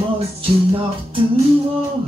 marching off to war.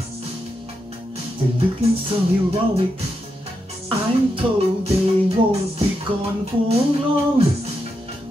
They're looking so heroic. I'm told they won't be gone for long.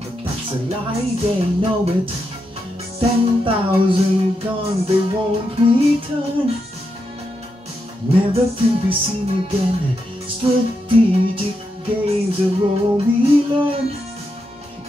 But that's a lie, they know it. Ten thousand gone, they won't return. Never to be seen again. Strategic games are all we learn.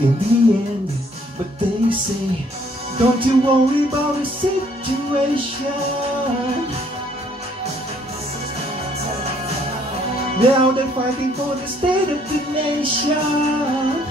In the end, but they say, don't you worry about the situation. Now they're fighting for the state of the nation.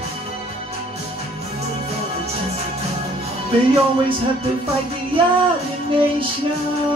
They always have to fight the alienation.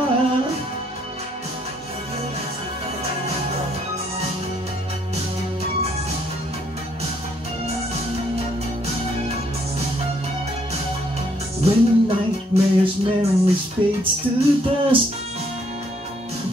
When nightmares, memories fades to dust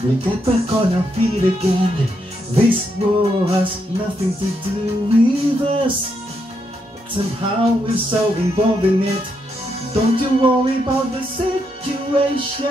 We get back on our feet again. This war has nothing to do with us. But somehow we're so involved in it. Don't you worry about the situation.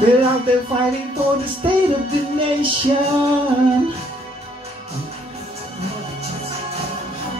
They're out there fighting for the state of the nation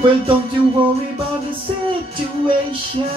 Well, don't you worry about the situation.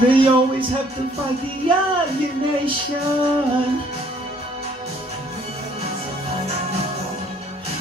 They always have to fight the alienation.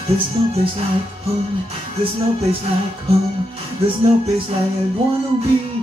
There's no place like home. There's no place like home. There's no place like I wanna be.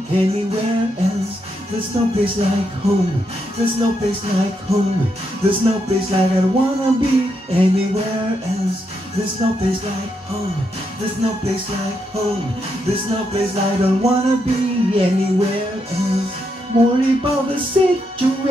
There's no place like home. There's no place like home. There's no place like I wanna be anywhere else. There's no place like home. There's no place like home. There's no place I don't wanna be anywhere else. Worry about the situation.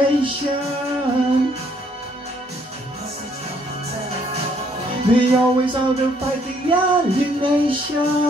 They always out to fight the alienation.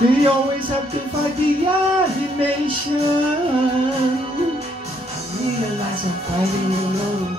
They always have to fight the alienation. Realize I'm fighting alone.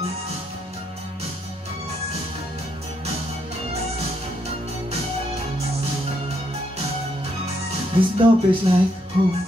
There's no place like home.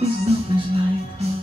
There's no place like home.